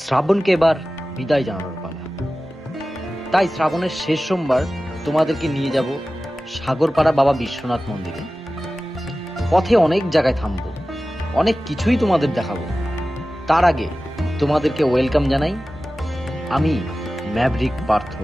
শ্রাবণকে এবার বিদায় জানানোর পালা। তাই শ্রাবণের শেষ সোমবার তোমাদেরকে নিয়ে যাব সাগরপাড়া বাবা বিশ্বনাথ মন্দিরে। পথে অনেক জায়গায় থামবো, অনেক কিছুই তোমাদের দেখাবো। তার আগে তোমাদেরকে ওয়েলকাম জানাই আমি ম্যাভরিক পার্থ।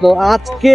তো আজকে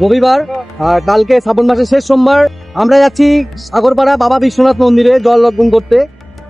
রবিবার আর কালকে শ্রাবণ মাসের শেষ সোমবার আমরা যাচ্ছি সাগরপাড়া বাবা বিশ্বনাথ মন্দিরে জল অর্পণ করতে।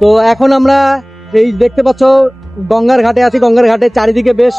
তো এখন আমরা এই দেখতে পাচ্ছ, গঙ্গার ঘাটে আছি, গঙ্গার ঘাটে চারিদিকে বেশ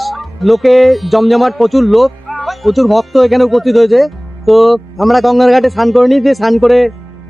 লোকে জমজমাট, প্রচুর লোক, প্রচুর ভক্ত এখানে উপস্থিত হয়েছে। তো আমরা গঙ্গার ঘাটে স্নান করে নিয়ে স্নান করে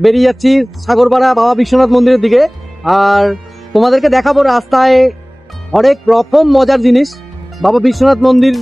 বেরিয়ে যাচ্ছি সাগরপাড়া বাবা বিশ্বনাথ মন্দিরের দিকে। আর তোমাদেরকে দেখাবো রাস্তায় অনেক রকম মজার জিনিস। বাবা বিশ্বনাথ মন্দির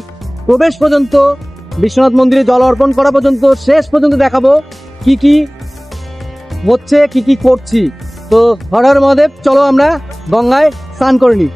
প্রবেশ পর্যন্ত, বিশ্বনাথ মন্দিরে জল অর্পণ করা পর্যন্ত, শেষ পর্যন্ত দেখাবো কি কি হচ্ছে, কি কি করছি। তো হর মহাদেব চলো আমরা গঙ্গায় স্নান করে নিই।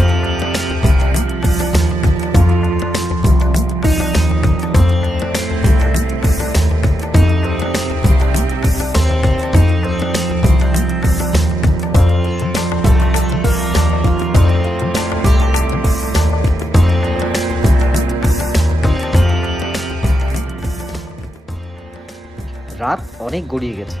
অনেক গড়িয়ে গেছে।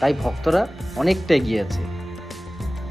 তাই ভক্তরা অনেকটা এগিয়ে আছে।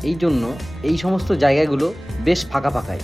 এই জন্য এই সমস্ত জায়গাগুলো বেশ ফাঁকা ফাঁকাই।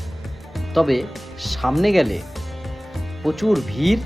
তবে সামনে গেলে প্রচুর ভিড়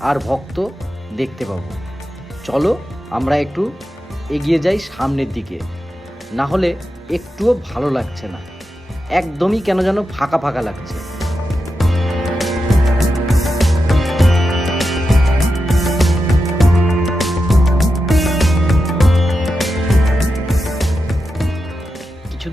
আর ভক্ত দেখতে পাবো। চলো আমরা একটু এগিয়ে যাই সামনের দিকে। না হলে একটুও ভালো লাগছে না। একদমই কেন যেন ফাঁকা ফাঁকা লাগছে।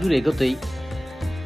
দূর এগোতেই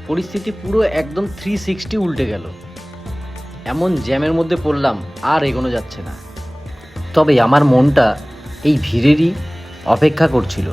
পরিস্থিতি পুরো একদম থ্রি সিক্সটি উল্টে গেল। এমন জ্যামের মধ্যে পড়লাম, আর এগোনো যাচ্ছে না। তবে আমার মনটা এই ভিড়েরই অপেক্ষা করছিল,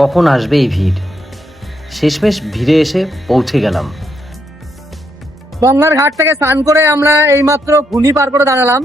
কখন আসবে এই ভিড়? শেষমেশ ভিড়ে এসে পৌঁছে গেলাম। গঙ্গার ঘাট থেকে স্নান করে আমরা এইমাত্র ঘুনি পার করে দাঁড়ালাম।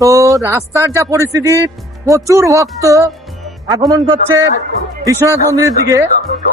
তো রাস্তার যা পরিস্থিতি, প্রচুর ভক্ত আগমন করছে বিশ্বনাথ মন্দিরের দিকে।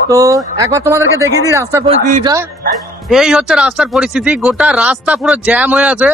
তো একবার তোমাদেরকে দেখিয়ে দিই রাস্তার পরিস্থিতিটা। এই হচ্ছে রাস্তার পরিস্থিতি, গোটা রাস্তা পুরো জ্যাম হয়ে আছে।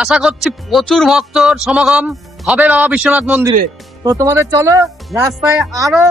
আশা করছি প্রচুর ভক্তর সমাগম হবে বাবা বিশ্বনাথ মন্দিরে। তো তোমাদের চলো রাস্তায় আরও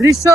দৃশ্য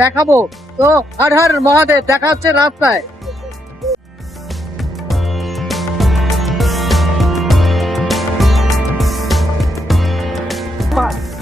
দেখাবো। তো হর হর মহাদেব, দেখা হচ্ছে রাস্তায়।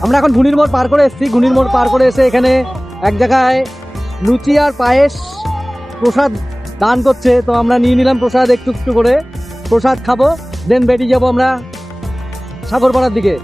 আমরা এখন ঘুনির মোড় পার করে এসেছি। ঘুনির মোড় পার করে এসে এখানে এক জায়গায় লুচি আর পায়েস প্রসাদ দান করছে। তো আমরা নিয়ে নিলাম প্রসাদ একটু একটু করে। প্রসাদ খাব দেন বেরিয়ে যাব আমরা সাগরপাড়ার দিকে।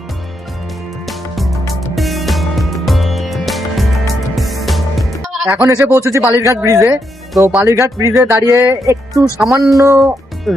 এখন এসে পৌঁছেছি বালিরঘাট ব্রিজে। তো বালিরঘাট ব্রিজে দাঁড়িয়ে একটু সামান্য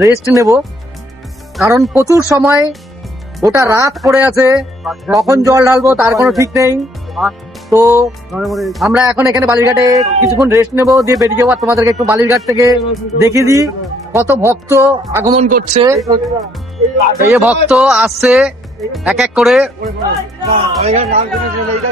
রেস্ট নেব। কারণ প্রচুর সময় গোটা রাত পড়ে আছে, কখন জল ঢালবো তার কোনো ঠিক নেই। তো আমরা এখন এখানে বালিরঘাটে কিছুক্ষণ রেস্ট নেব, দিয়ে বেরিয়ে যাব তোমাদেরকে একটু বালিরঘাট থেকে দেখিয়ে দিই কত ভক্ত আগমন করছে। এই ভক্ত আসছে এক এক করে।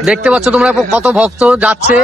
দেখতে পাচ্ছ তোমরা কত ভক্ত যাচ্ছে।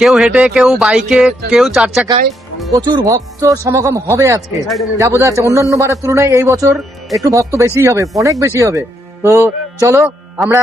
কেউ হেঁটে, কেউ বাইকে, কেউ চার চাকায়। প্রচুর ভক্ত সমাগম হবে আজকে। যা বোঝা যাচ্ছে অন্যান্য বারের তুলনায় এই বছর একটু ভক্ত বেশি হবে, অনেক বেশি হবে। তো চলো, আমরা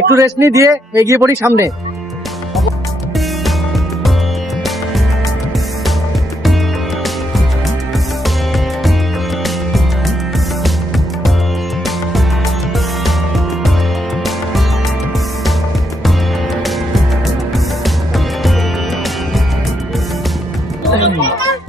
একটু রেস্ট নিয়ে দিয়ে এগিয়ে পড়ি সামনে।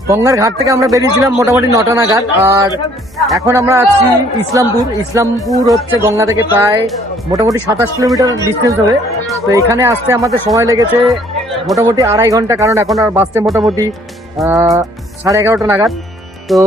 গঙ্গার ঘাট থেকে আমরা বেরিয়েছিলাম মোটামুটি নটা নাগাদ, আর এখন আমরা আছি ইসলামপুর। ইসলামপুর হচ্ছে গঙ্গা থেকে প্রায় মোটামুটি সাতাশ কিলোমিটার ডিস্টেন্স হবে। তো এখানে আসতে আমাদের সময় লেগেছে মোটামুটি আড়াই ঘণ্টা, কারণ এখন আর বাসতে মোটামুটি সাড়ে এগারোটা নাগাদ। তো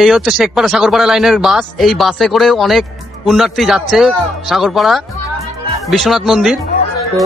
এই হচ্ছে শেখপাড়া সাগরপাড়া লাইনের বাস এই বাসে করে অনেক পুণ্যার্থী যাচ্ছে সাগরপাড়া, বিশ্বনাথ মন্দির। তো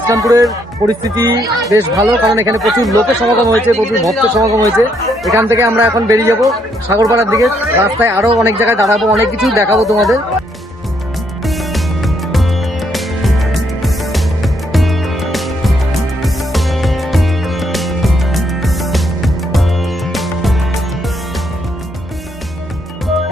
ইসলামপুরের পরিস্থিতি বেশ ভালো, কারণ এখানে প্রচুর লোকের সমাগম হয়েছে, প্রচুর ভক্ত সমাগম হয়েছে। এখান থেকে আমরা এখন বেরিয়ে যাব সাগরপাড়ার দিকে। রাস্তায় আরও অনেক জায়গায় দাঁড়াবো, অনেক কিছু দেখাবো তোমাদের।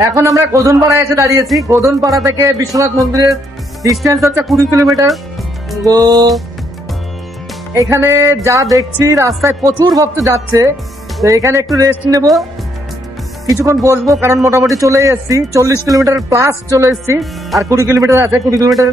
এখন আমরা কোদনপাড়ায় এসে দাঁড়িয়েছি। কোদনপাড়া থেকে বিশ্বনাথ মন্দিরের ডিস্টেন্স হচ্ছে কুড়ি কিলোমিটার। তো এখানে যা দেখছি, রাস্তায় প্রচুর ভক্ত যাচ্ছে। তো এখানে একটু রেস্ট নেব। কিছুক্ষণ বসবো, কারণ মোটামুটি চলে এসেছি। চল্লিশ কিলোমিটার প্লাস চলে এসেছি। আর কুড়ি কিলোমিটার আছে, কুড়ি কিলোমিটার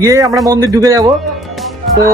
গিয়ে আমরা মন্দির ঢুকে যাব। তো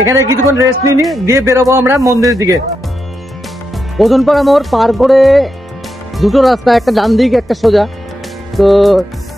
এখানে কিছুক্ষণ রেস্ট নিয়ে দিয়ে বেরোবো আমরা মন্দিরের দিকে। ওজনপাড়া মোড়, পার করে দুটো রাস্তা, একটা ডান দিক, একটা সোজা। তো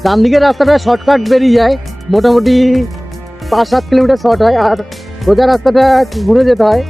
ডান দিকের রাস্তাটা শর্টকাট বেরিয়ে যায়। মোটামুটি পাঁচ সাত কিলোমিটার শর্ট হয়। আর সোজা রাস্তাটা ঘুরে যেতে হয়।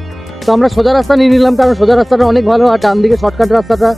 তো আমরা সোজা রাস্তা নিয়ে নিলাম, কারণ সোজা রাস্তাটা অনেক ভালো আর ডান দিকে শর্টকাট রাস্তাটা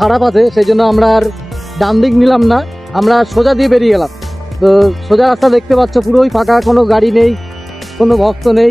খারাপ আছে, সেই জন্য আমরা আর ডান দিক নিলাম না, আমরা সোজা দিয়ে বেরিয়ে গেলাম। তো সোজা রাস্তা দেখতে পাচ্ছ, পুরোই ফাঁকা, কোনো গাড়ি নেই, কোনো ভক্ত নেই।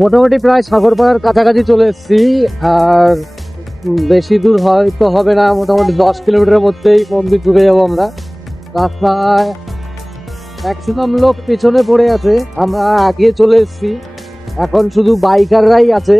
মোটামুটি প্রায় সাগরপাড়ার কাছাকাছি চলে এসেছি, আর বেশি দূর হয়তো হবে না, মোটামুটি দশ কিলোমিটারের মধ্যেই মন্দির ঢুকে যাব আমরা। রাস্তায় ম্যাক্সিমাম লোক পেছনে পড়ে আছে, আমরা আগে চলে এসেছি। এখন শুধু বাইকাররাই আছে,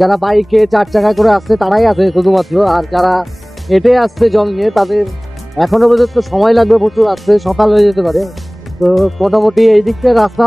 যারা বাইকে চার চাকা করে আসছে তারাই আছে শুধুমাত্র, আর যারা হেঁটে আসছে নিয়ে, তাদের এখনও পর্যন্ত সময় লাগবে প্রচুর, আসতে সকাল হয়ে যেতে পারে। তো মোটামুটি এই দিকটা রাস্তা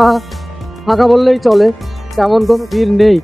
ফাঁকা বললেই চলে। তেমন কোনো ভিড় নেই।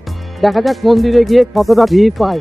দেখা যাক মন্দিরে গিয়ে কতটা ভিড় পায়।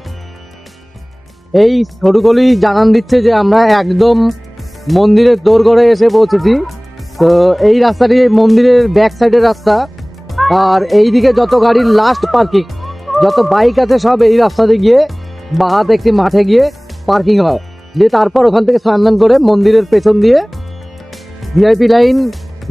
এই সরুগলি জানান দিচ্ছে যে আমরা একদম মন্দিরের দোরগড়ে এসে পৌঁছেছি। তো এই রাস্তাটি মন্দিরের ব্যাক সাইডের রাস্তা। আর এই দিকে যত গাড়ির লাস্ট পার্কিং যত বাইক আছে সব এই রাস্তাতে গিয়ে বাহাতে একটি মাঠে গিয়ে পার্কিং হয়। দিয়ে তারপর ওখান থেকে স্নান করে মন্দিরের পেছন দিয়ে ভিআইপি লাইন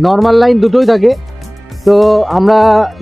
নর্মাল লাইন দুটোই থাকে। তো আমরা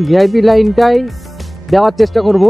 ভিআইপি লাইনটাই দেওয়ার চেষ্টা করব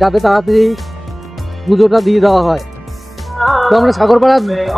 যাতে তাড়াতাড়ি পুজোটা দিয়ে দেওয়া হয়। তো আমরা সাগরপাড়া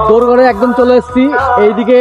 দোরগড়ে একদম চলে এসেছি। এইদিকে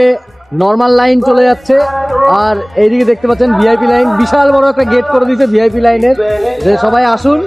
নর্মাল লাইন চলে যাচ্ছে। আর এইদিকে দেখতে পাচ্ছেন ভিআইপি লাইন বিশাল বড় একটা গেট করে দিয়েছে ভিআইপি লাইনের যে সবাই আসুন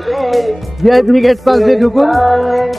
ভিআইপি গেট পাস দিয়ে ঢুকুন।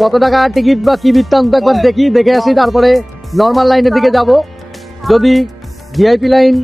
কত টাকা টিকিট বা কি বৃত্তান্ত একবার দেখি, দেখে আসি। তারপরে নর্মাল লাইনের দিকে যাব। যদি ভিআইপি লাইন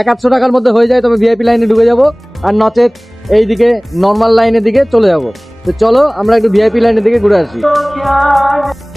এক আটশো টাকার মধ্যে হয়ে যায় তবে ভিআইপি লাইনে ঢুকে যাব। আর নচেত এইদিকে নর্মাল লাইনের দিকে চলে যাব। তো চলো আমরা একটু ভিআইপি লাইনের দিকে ঘুরে আসি।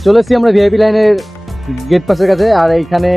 চলে এসেছি আমরা ভিআইপি লাইনের গেট পাসের কাছে আর এইখানে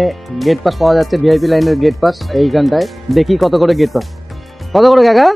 গেট পাস পাওয়া যাচ্ছে ভিআইপি লাইনের গেট পাস এইখানটায়। দেখি কত করে গেট পাস কত করে কাকা?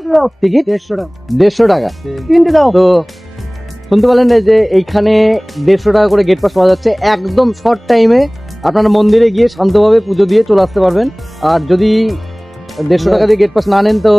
টিকিট দেড়শো টাকা। দেড়শো টাকা। তিনটে দাও। তো শুনতে পারলেন যে এইখানে দেড়শো টাকা করে গেট পাস পাওয়া যাচ্ছে। একদম শর্ট টাইমে আপনারা মন্দিরে গিয়ে শান্তভাবে পুজো দিয়ে চলে আসতে পারবেন। আর যদি দেড়শো টাকা দিয়ে গেট পাস না নেন তো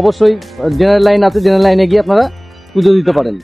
অবশ্যই জেনারেল লাইন আছে জেনারেল লাইনে গিয়ে আপনারা পুজো দিতে পারেন।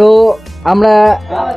তো আমরা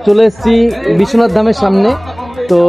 চলে এসেছি বিশ্বনাথ ধামের সামনে। তো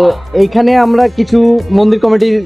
এইখানে আমরা কিছু মন্দির কমিটির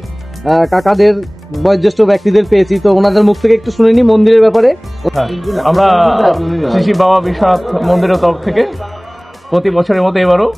কাকাদের বয়োজ্যেষ্ঠ ব্যক্তিদের পেয়েছি। তো ওনাদের মুখ থেকে একটু শুনে নি মন্দিরের ব্যাপারে। হ্যাঁ, আমরা শ্রী বাবা বিশ্বনাথ মন্দিরের তরফ থেকে প্রতি বছরের মতো এবারও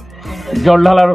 জল ঢালার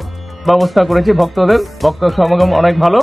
ব্যবস্থা করেছি ভক্তদের। ভক্ত সমাগম অনেক ভালো।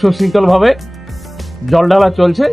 সুশৃঙ্খলভাবে জল ঢালা চলছে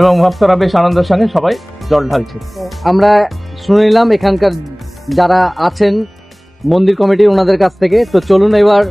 এবং ভক্তরা বেশ আনন্দের সঙ্গে সবাই জল ঢালছে। আমরা শুনে নিলাম এখানকার যারা আছেন, মন্দির কমিটি ওনাদের কাছ থেকে। তো চলুন এবার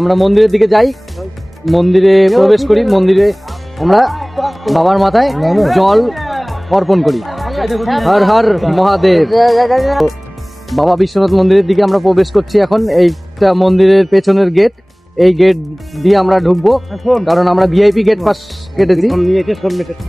আমরা মন্দিরের দিকে যাই। মন্দিরে প্রবেশ করি, মন্দিরে আমরা বাবার মাথায় জল অর্পণ করি। হর হর মহাদেব। বাবা বিশ্বনাথ মন্দিরের দিকে আমরা প্রবেশ করছি এখন। এইটা মন্দিরের পেছনের গেট এই গেট দিয়ে আমরা ঢুকবো কারণ আমরা ভিআইপি গেট পাস কেটেছি।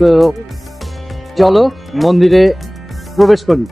তো চলো মন্দিরে প্রবেশ করি।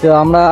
তো আমরা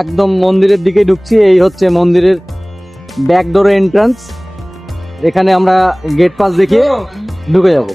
একদম মন্দিরের দিকে ঢুকছি এই হচ্ছে মন্দিরের ব্যাক ডোর এন্ট্রান্স এখানে আমরা গেট পাস দেখিয়ে ঢুকে যাব।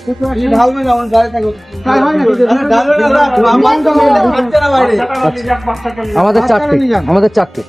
আমাদের চারটে আমাদের চারটে।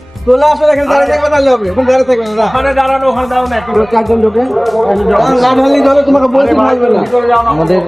আমাদের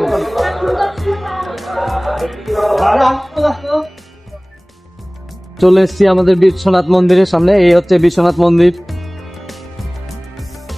চলে এসছি আমাদের বিশ্বনাথ মন্দিরের সামনে এই হচ্ছে বিশ্বনাথ মন্দির।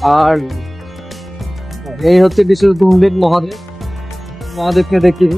আর এই হচ্ছে বিশ্বনাথ মন্দির মহাদেব। মহাদেবকে দেখি।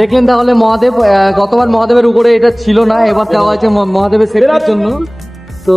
দেখলেন তাহলে মহাদেব গতবার মহাদেবের উপরে এটা ছিল না, এবার দেওয়া হয়েছে মহাদেবের সেফটির জন্য। তো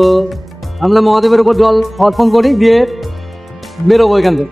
আমরা মহাদেবের উপর জল অর্পণ করি, দিয়ে বেরোবো এখান থেকে।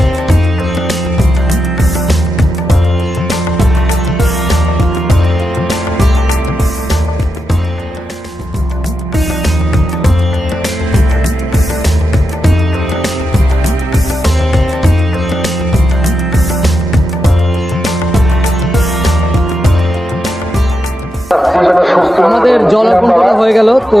আমাদের জল অর্পণ করা হয়ে গেল। তো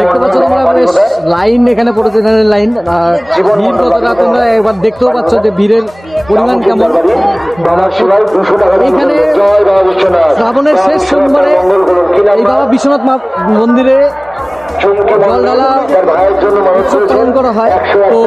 দেখতে পাচ্ছ তোমরা বেশ লাইন এখানে পড়েছে, এখানে লাইন। আর ভিড় কতটা তোমরা একবার দেখতেও পাচ্ছ যে ভিড়ের পরিমাণ কেমন। এখানে শ্রাবণের শেষ সোমবারে এই বাবা বিশ্বনাথ মন্দিরে জল উৎসব করা হয়। তো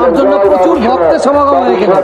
তার জন্য প্রচুর ভক্তের সমাগম হয় এখানে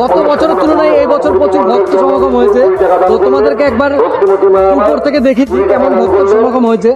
গত বছরের তুলনায় এই বছর প্রচুর ভক্ত সমাগম হয়েছে। তো তোমাদেরকে একবার উপর থেকে দেখেছি কেমন ভক্ত সমাগম হয়েছে।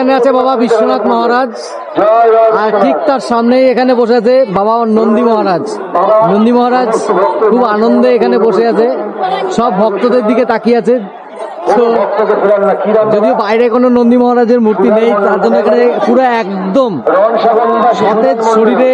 এখানে আছে বাবা বিশ্বনাথ মহারাজ। আর ঠিক তার সামনেই এখানে বসে আছে বাবা নন্দী মহারাজ। নন্দী মহারাজ খুব আনন্দে এখানে বসে আছে। সব ভক্তদের দিকে তাকিয়ে আছে। তো যদিও বাইরে কোনো নন্দী মহারাজের মূর্তি নেই তার জন্য এখানে পুরো একদম সতেজ শরীরে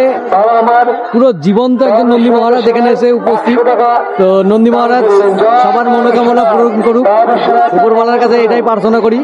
পুরো জীবন্ত একজন নন্দী মহারাজ এখানে এসে উপস্থিত। তো নন্দী মহারাজ সবার মনোকামনা পূরণ করুক। উপরওয়ালার কাছে এটাই প্রার্থনা করি।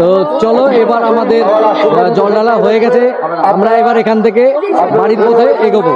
তো চলো এবার আমাদের আহ, জল ঢালা হয়ে গেছে। আমরা এবার এখান থেকে বাড়ির পথে এগোবো।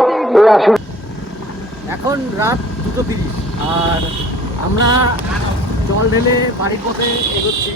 এখন রাত দুটো তিরিশ। আর আমরা জল ঢেলে বাড়ির পথে এগোচ্ছি।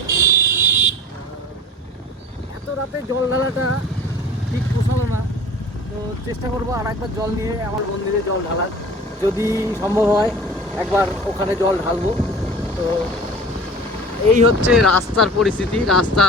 এত রাতে জল ঢালাটা ঠিক পোষালো না। তো চেষ্টা করব আর একবার জল নিয়ে আমার মন্দিরে জল ঢালার। যদি সম্ভব হয়, একবার ওখানে জল ঢালবো। তো এই হচ্ছে রাস্তার পরিস্থিতি। রাস্তা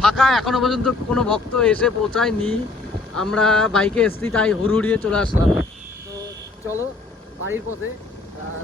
ফাঁকা এখনও পর্যন্ত কোনো ভক্ত এসে পৌঁছায়নি। আমরা বাইকে এসেছি, তাই হুড়ুড়িয়ে চলে আসলাম। তো চলো, বাড়ির পথে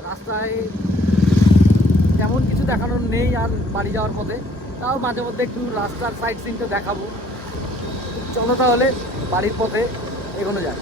রাস্তায় তেমন কিছু দেখানোর নেই আর বাড়ি যাওয়ার পথে। তাও মাঝে মধ্যে একটু রাস্তার সাইড সিনটা দেখাবো। চলো তাহলে বাড়ির পথে এগোনো যায়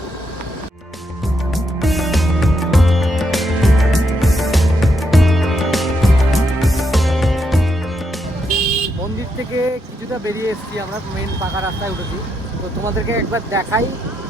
মন্দির থেকে কিছুটা বেরিয়ে এসেছি আমরা মেন পাকা রাস্তায় উঠেছি। তো তোমাদেরকে একবার দেখাই,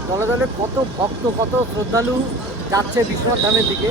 দলে দলে কত ভক্ত, কত শ্রদ্ধালু যাচ্ছে বিশ্বনাথ ধামের দিকে।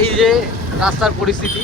এই যে রাস্তার পরিস্থিতি,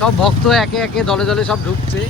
সব ভক্ত একে একে দলে দলে সব ঢুকছে।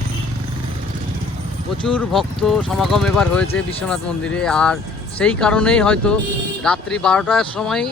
প্রচুর ভক্ত সমাগম এবার হয়েছে বিশ্বনাথ মন্দিরে, আর সেই কারণেই হয়তো রাত্রি বারোটার সময়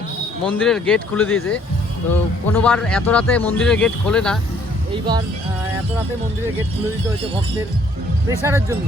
মন্দিরের গেট খুলে দিয়েছে। তো কোনোবার এত রাতে মন্দিরের গেট খোলে না, এইবার এত রাতে মন্দিরের গেট খুলে দিতে হয়েছে ভক্তের প্রেশারের জন্য।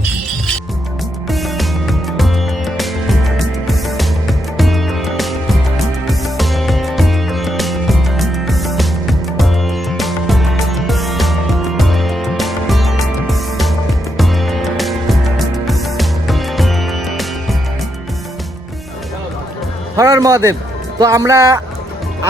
হরার মহাদেব। তো আমরা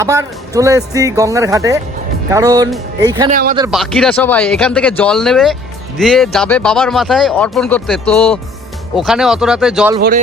আবার চলে এসেছি গঙ্গার ঘাটে। কারণ এইখানে আমাদের বাকিরা সবাই এখান থেকে জল নেবে, দিয়ে যাবে বাবার মাথায় অর্পণ করতে। তো ওখানে অত রাতে জল ভরে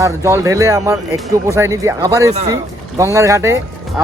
আর জল ঢেলে আমার একটু পোষায়নি দিয়ে আবার এসেছি গঙ্গার ঘাটে।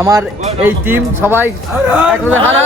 আমার এই টিম সবাই একসাথে হারা।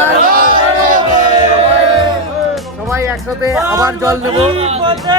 সবাই একসাথে আবার জল নেব।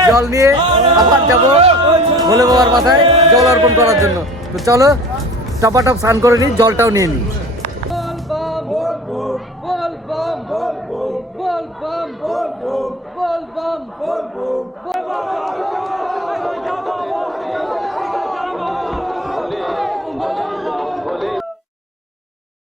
জল নিয়ে আবার যাব। ভোলে বাবার মাথায় জল অর্পণ করার জন্য। তো চলো, টপাটপ স্নান করে নিই, জলটাও নিয়ে নিই।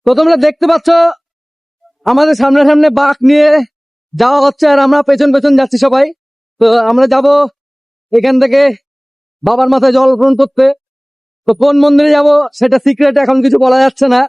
তো তোমরা দেখতে পাচ্ছ, আমাদের সামনে সামনে বাঘ নিয়ে যাওয়া হচ্ছে, আর আমরা পেছন পেছন যাচ্ছি সবাই। তো আমরা যাব এখান থেকে বাবার মাথায় জল অর্পণ করতে। তো কোন মন্দিরে যাব সেটা সিক্রেট এখন কিছু বলা যাচ্ছে না।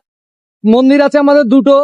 মন্দির আছে আমাদের দুটো।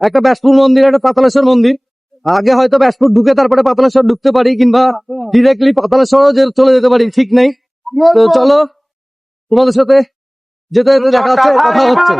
একটা ব্যাসপুর মন্দির একটা পাতালেশ্বর মন্দির। আগে হয়তো ব্যাসপুর ঢুকে তারপরে পাতালেশ্বর ঢুকতে পারি কিংবা ডিরেক্টলি পাতালেশ্বরও যে চলে যেতে পারি ঠিক নেই। তো চলো তোমাদের সাথে যেতে যেতে দেখা হচ্ছে কথা হচ্ছে।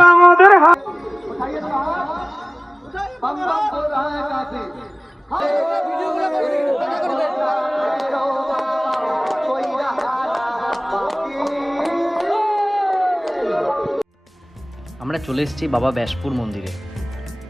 আমরা চলে এসেছি বাবা ব্যাসপুর মন্দিরে।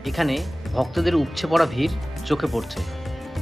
এখানে ভক্তদের উপচে পড়া ভিড় চোখে পড়ছে।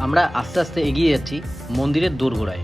আমরা আস্তে আস্তে এগিয়ে যাচ্ছি মন্দিরের দোরগোড়ায়।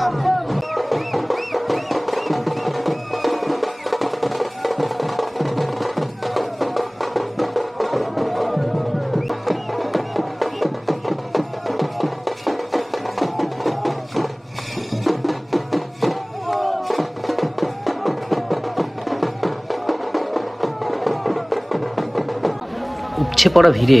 উপচে পড়া ভিড়ে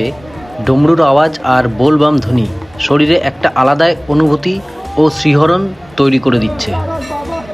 ডমরুর আওয়াজ আর বোলবাম ধ্বনি শরীরে একটা আলাদাই অনুভূতি ও শ্রীহরণ তৈরি করে দিচ্ছে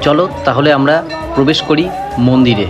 চলো তাহলে আমরা প্রবেশ করি মন্দিরে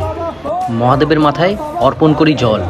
মহাদেবের মাথায় অর্পণ করি জল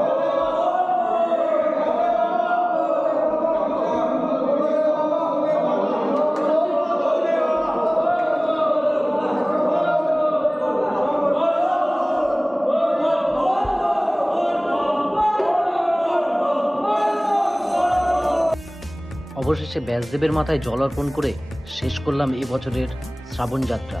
অবশেষে ব্যাসদেবের মাথায় জল অর্পণ করে শেষ করলাম এ বছরের শ্রাবণ যাত্রা।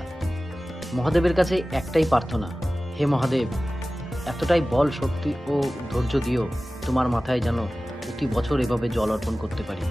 মহাদেবের কাছে একটাই প্রার্থনা, হে মহাদেব, এতটাই বল, শক্তি ও ধৈর্য দিও, তোমার মাথায় যেন প্রতি বছর এভাবে জল অর্পণ করতে পারি।